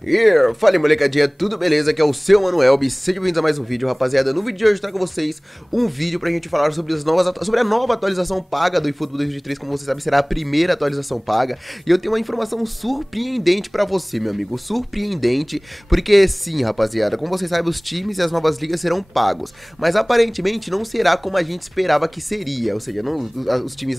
Yeah, fala molecadinha, tudo beleza? Aqui é o seu Manuel sejam bem-vindos a mais um vídeo, rapaziada. No vídeo de hoje trago com vocês um vídeo pra gente falar sobre, as novas sobre a nova atualização paga do eFootball 2023 Como vocês sabem, será a primeira atualização paga. E eu tenho uma informação surpreendente pra você, meu amigo. Surpreendente, porque sim, rapaziada Como vocês sabem, os times e as novas ligas serão pagos. Mas aparentemente não será como a gente esperava que seria. Ou seja, não, os times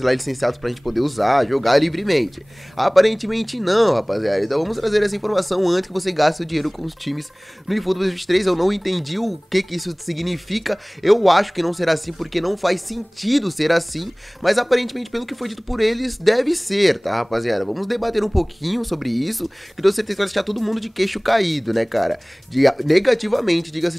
lá licenciados pra gente poder usar, jogar livremente. Aparentemente não, rapaziada. Então vamos trazer essa informação antes que você gasta o dinheiro com os times no eFootball 2023. Eu não entendi o que, que isso significa. Eu acho que não será assim porque não faz sentido ser assim. Mas aparentemente, pelo que foi dito por eles, deve ser, tá, rapaziada? Vamos debater um pouquinho sobre isso. Que tenho certeza que vai deixar todo mundo de queixo caído, né, cara? De, negativamente, diga-se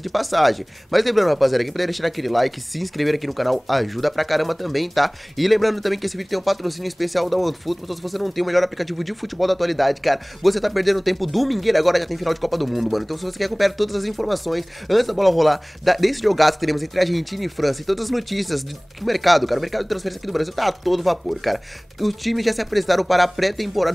de passagem. Mas lembrando, rapaziada, quem puder deixar aquele like, se inscrever aqui no canal, ajuda pra caramba também, tá? E lembrando também que esse vídeo tem um patrocínio especial da OneFootball. Então, se você não tem o melhor aplicativo de futebol da atualidade, cara, você tá perdendo tempo domingueira agora já tem final de Copa do Mundo, mano. Então se você quer acompanhar todas as informações antes da bola rolar, da, desse jogaço que teremos entre Argentina e França e todas as notícias do mercado, cara, o mercado de transferência aqui do Brasil tá a todo vapor, cara. Os times já se apresentaram para a pré-temporada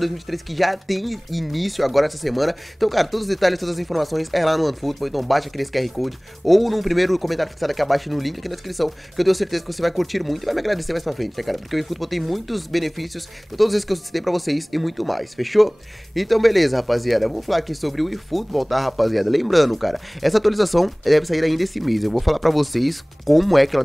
2023 que já tem início agora essa semana. Então, cara, todos os detalhes, todas as informações é lá no OneFootball, então baixa aqui nesse QR Code ou no primeiro comentário fixado aqui abaixo no link aqui na descrição, que eu tenho certeza que você vai curtir muito e vai me agradecer mais pra frente, né, cara? Porque o eFootball tem muitos benefícios, todos esses que eu citei pra vocês e muito mais, fechou? Então, beleza, rapaziada, vamos falar aqui sobre o eFootball, tá, rapaziada? Lembrando, cara, essa atualização deve sair ainda esse mês. Eu vou falar pra vocês como é que ela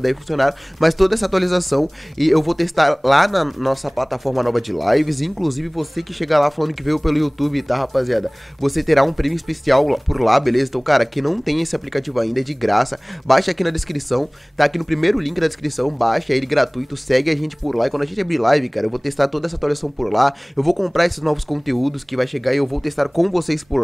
deve funcionar, mas toda essa atualização e eu vou testar lá na nossa plataforma nova de lives. Inclusive, você que chegar lá falando que veio pelo YouTube, tá, rapaziada? Você terá um prêmio especial por lá, beleza? Então, cara, que não tem esse aplicativo ainda, é de graça. Baixa aqui na descrição, tá aqui no primeiro link da descrição, baixa ele gratuito, segue a gente por lá. E quando a gente abrir live, cara, eu vou testar toda essa atualização por lá. Eu vou comprar esses novos conteúdos que vai chegar e eu vou testar com vocês por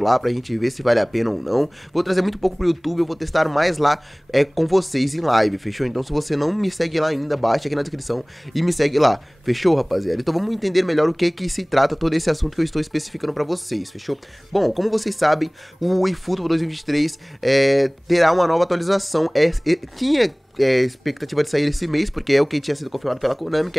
lá pra gente ver se vale a pena ou não. Vou trazer muito pouco pro YouTube, eu vou testar mais lá é, com vocês em live, fechou? Então se você não me segue lá ainda, baixa aqui na descrição e me segue lá, fechou, rapaziada? Então vamos entender melhor o que que se trata todo esse assunto que eu estou especificando pra vocês, fechou? Bom, como vocês sabem, o eFootball 2023 é, terá uma nova atualização. É, é, tinha é, expectativa de sair esse mês, porque é o que tinha sido confirmado pela Konami, que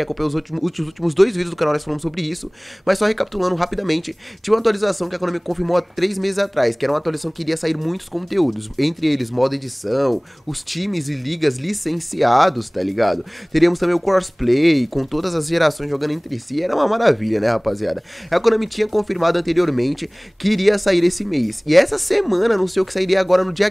acompanhou os últimos, os últimos dois vídeos do canal, nós falamos sobre isso. Mas só recapitulando rapidamente, tinha uma atualização que a Konami confirmou há três meses atrás, que era uma atualização que iria sair muitos conteúdos, entre eles modo edição, os times e ligas licenciados, tá ligado? Teríamos também o crossplay, com todas as gerações jogando entre si, era uma maravilha, né, rapaziada? A Konami tinha confirmado anteriormente que iria sair esse mês, e essa semana anunciou que sairia agora no dia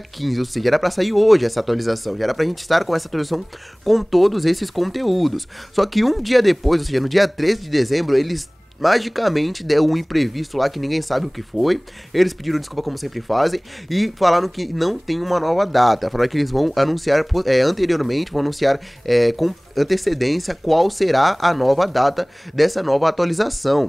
15, ou seja, era pra sair hoje essa atualização, já era pra gente estar com essa atualização com todos esses conteúdos. Só que um dia depois, ou seja, no dia 13 de dezembro, eles magicamente deu um imprevisto lá que ninguém sabe o que foi. Eles pediram desculpa como sempre fazem e falaram que não tem uma nova data. Falaram que eles vão anunciar é, anteriormente, vão anunciar é, com antecedência qual será a nova data dessa nova atualização,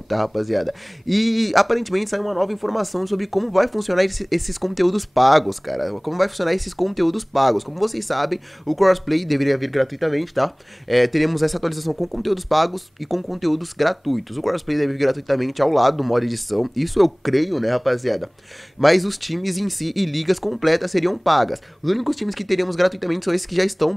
tá, rapaziada? E aparentemente saiu uma nova informação sobre como vai funcionar esse, esses conteúdos pagos, cara. Como vai funcionar esses conteúdos pagos. Como vocês sabem, o crossplay deveria vir gratuitamente, tá? É, teremos essa atualização com conteúdos pagos e com conteúdos gratuitos. O crossplay deve vir gratuitamente ao lado do modo edição. Isso eu creio, né, rapaziada? Mas os times em si e ligas completas seriam pagas. Os únicos times que teríamos gratuitamente são esses que já estão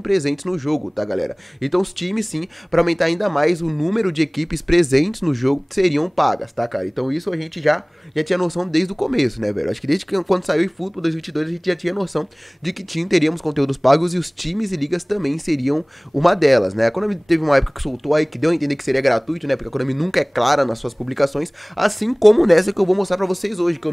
presentes no jogo, tá, galera? Então então os times sim, para aumentar ainda mais o número de equipes presentes no jogo, seriam pagas, tá, cara? Então isso a gente já, já tinha noção desde o começo, né, velho? Acho que desde que, quando saiu o Futebol 2022 a gente já tinha noção de que tinha, teríamos conteúdos pagos e os times e ligas também seriam uma delas, né? A Konami teve uma época que soltou aí que deu a entender que seria gratuito, né? Porque a Konami nunca é clara nas suas publicações, assim como nessa que eu vou mostrar para vocês hoje, que eu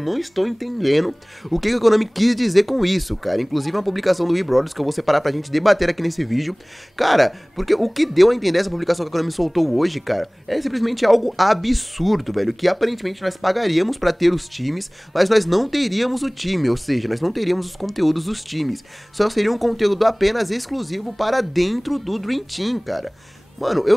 não estou entendendo o que a Konami quis dizer com isso, cara. Inclusive uma publicação do e-Brothers que eu vou separar pra gente debater aqui nesse vídeo. Cara, porque o que deu a entender essa publicação que a Konami soltou hoje, cara, é simplesmente algo absurdo, velho. Que aparentemente nós pagaríamos para ter os times, mas nós não teríamos o time, ou seja, nós não teríamos os conteúdos dos times. Só seria um conteúdo apenas exclusivo para dentro do Dream Team, cara. Mano, eu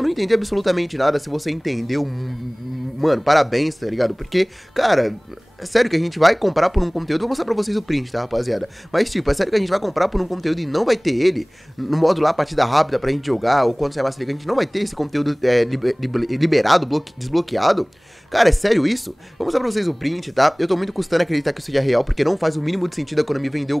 não entendi absolutamente nada. Se você entendeu, mano, parabéns, tá ligado? Porque, cara, é sério que a gente vai comprar por um conteúdo. Vou mostrar pra vocês o print, tá, rapaziada? Mas, tipo, é sério que a gente vai comprar por um conteúdo e não vai ter ele no modo lá, partida rápida pra gente jogar, ou quando sair Master League, a gente não vai ter esse conteúdo é, liberado, desbloqueado. Cara, é sério isso? Vou mostrar pra vocês o print, tá? Eu tô muito custando acreditar que isso seja real, porque não faz o mínimo de sentido a Konami vender o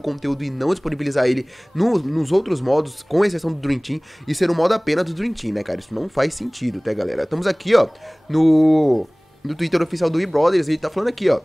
conteúdo e não disponibilizar ele no, nos outros modos, com exceção do Dream Team, e ser um modo apenas do Dream Team, né, cara? Isso não faz sentido, tá, galera? Estamos aqui, ó, no, no Twitter oficial do eBrothers, ele tá falando aqui, ó.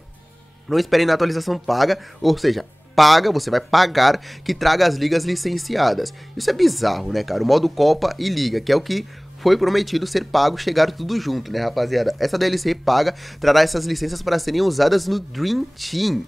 Não esperem na atualização paga, ou seja, paga, você vai pagar que traga as ligas licenciadas. Isso é bizarro, né, cara? O modo Copa e Liga, que é o que foi prometido ser pago, chegar tudo junto, né, rapaziada? Essa DLC paga trará essas licenças para serem usadas no Dream Team.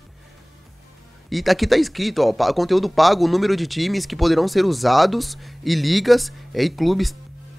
E aqui tá escrito, ó, conteúdo pago, o número de times que poderão ser usados e ligas é, e clubes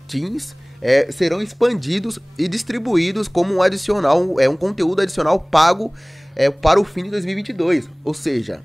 teams é, serão expandidos e distribuídos como um adicional, é um conteúdo adicional pago é, para o fim de 2022. Ou seja,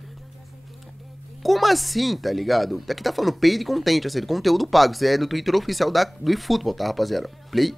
como assim, tá ligado? Aqui tá falando paid content, ou seja, conteúdo pago. Isso é no Twitter oficial da, do eFootball, tá, rapaziada? Play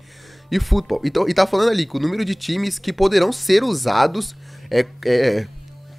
e futebol. Então, e tá falando ali que o número de times que poderão ser usados é, é,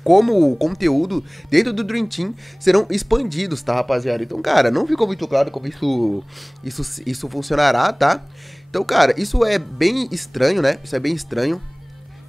como conteúdo dentro do Dream Team serão expandidos, tá, rapaziada? Então, cara, não ficou muito claro como isso, isso, isso funcionará, tá? Então, cara, isso é bem estranho, né? Isso é bem estranho.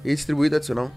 E distribuído adicional.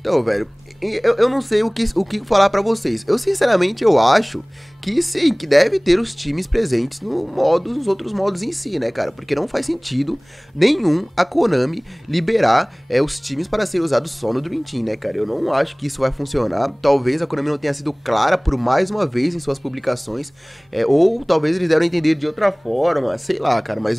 Então, velho, eu, eu não sei o que, o que falar para vocês. Eu, sinceramente, eu acho que sim, que deve ter os times presentes no modo, nos outros modos em si, né, cara? Porque não faz sentido nenhum a Konami liberar é, os times para ser usados só no Dream Team, né, cara? Eu não acho que isso vai funcionar. Talvez a Konami não tenha sido clara por mais uma vez em suas publicações, é, ou talvez eles deram a entender de outra forma, sei lá, cara, mas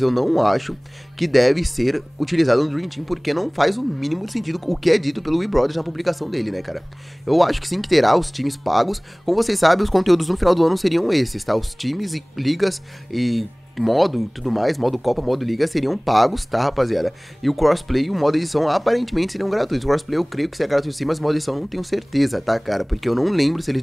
eu não acho que deve ser utilizado no Dream Team, porque não faz o mínimo sentido o que é dito pelo We Brothers na publicação dele, né, cara? Eu acho que sim que terá os times pagos. Como vocês sabem, os conteúdos no final do ano não seriam esses, tá? Os times e ligas e modo e tudo mais, modo Copa, modo Liga, seriam pagos, tá, rapaziada? E o crossplay e o modo edição aparentemente seriam gratuitos. O crossplay eu creio que seria gratuito sim, mas modo edição não tenho certeza, tá, cara? Porque eu não lembro se eles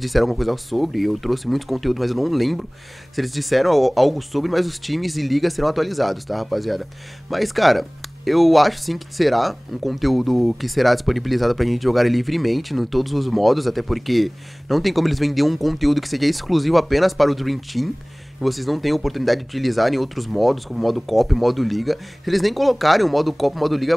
disseram alguma coisa sobre, eu trouxe muito conteúdo, mas eu não lembro se eles disseram algo sobre, mas os times e ligas serão atualizados, tá, rapaziada? Mas, cara, eu acho sim que será um conteúdo que será disponibilizado pra gente jogar livremente em todos os modos, até porque não tem como eles vender um conteúdo que seja exclusivo apenas para o Dream Team. Vocês não têm oportunidade de utilizar em outros modos, como modo Cop modo Liga. Se eles nem colocarem o modo Cop modo Liga,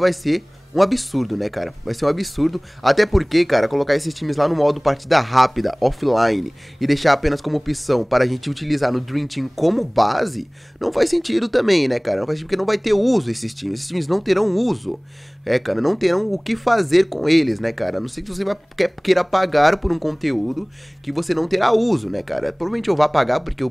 vai ser um absurdo, né, cara? Vai ser um absurdo. Até porque, cara, colocar esses times lá no modo partida rápida, offline, e deixar apenas como opção para a gente utilizar no Dream Team como base, não faz sentido também, né, cara? Não faz sentido porque não vai ter uso esses times. Esses times não terão uso. É, cara, não terão o que fazer com eles, né, cara? Não sei se você vai quer, queira pagar por um conteúdo que você não terá uso, né, cara? Provavelmente eu vá pagar porque eu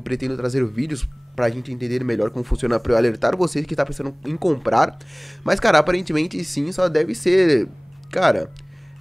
pretendo trazer vídeos pra gente entender melhor como funciona, pra eu alertar vocês que tá pensando em comprar. Mas, cara, aparentemente sim, só deve ser, cara,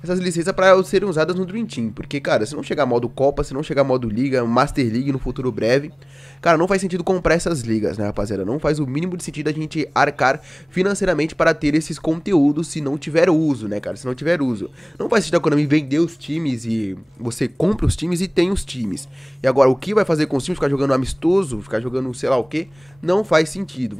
essas licenças para serem usadas no Dream Team. Porque, cara, se não chegar modo Copa, se não chegar modo Liga, Master League no futuro breve, cara, não faz sentido comprar essas ligas, né, rapaziada? Não faz o mínimo de sentido a gente arcar financeiramente para ter esses conteúdos se não tiver uso, né, cara? Se não tiver uso. Não faz sentido a Konami vender os times e você compra os times e tem os times. E agora, o que vai fazer com os times? Ficar jogando amistoso, ficar jogando sei lá o que? Não faz sentido.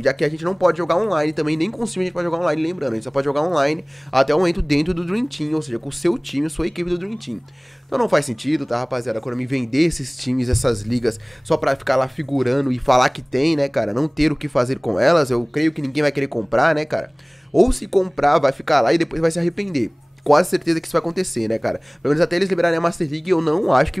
Já que a gente não pode jogar online também, nem com os times a gente pode jogar online, lembrando, a gente só pode jogar online até o momento dentro do Dream Team, ou seja, com seu time, sua equipe do Dream Team. Então não faz sentido, tá, rapaziada? Quando me vender esses times, essas ligas, só pra ficar lá figurando e falar que tem, né, cara? Não ter o que fazer com elas, eu creio que ninguém vai querer comprar, né, cara? Ou se comprar, vai ficar lá e depois vai se arrepender quase certeza que isso vai acontecer, né, cara? Pelo menos até eles liberarem a Master League, eu não acho que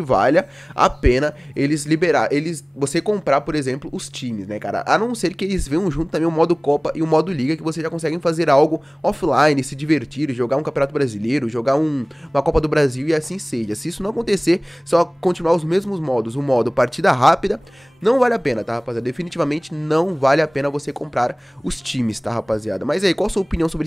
valha a pena eles liberar, eles, você comprar, por exemplo, os times, né, cara? A não ser que eles venham junto também o modo Copa e o modo Liga, que vocês já conseguem fazer algo offline, se divertir, jogar um Campeonato Brasileiro, jogar um, uma Copa do Brasil e assim seja. Se isso não acontecer, só continuar os mesmos modos, o modo partida rápida, não vale a pena, tá, rapaziada? Definitivamente não vale a pena você comprar os times, tá, rapaziada? Mas aí, qual a sua opinião sobre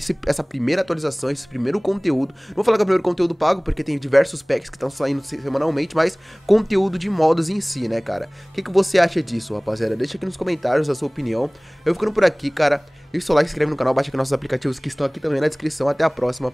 esse, essa primeira atualização, esse primeiro conteúdo? Não vou falar que é o primeiro conteúdo pago, porque tem diversos packs que estão saindo semanalmente, mas conteúdo de modos em si, né, cara? O que, que você acha disso, rapaziada? Deixa aqui nos comentários a sua opinião. Eu ficando por aqui, cara. Deixa o seu like, se inscreve no canal, baixa aqui nossos aplicativos que estão aqui também na descrição. Até a próxima.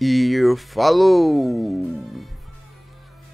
E falou!